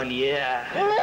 on, yeah.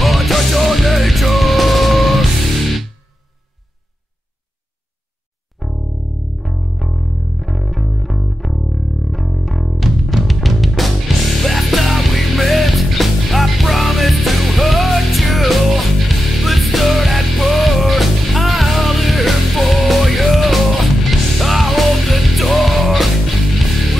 I touch your name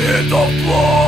Hard I hit the floor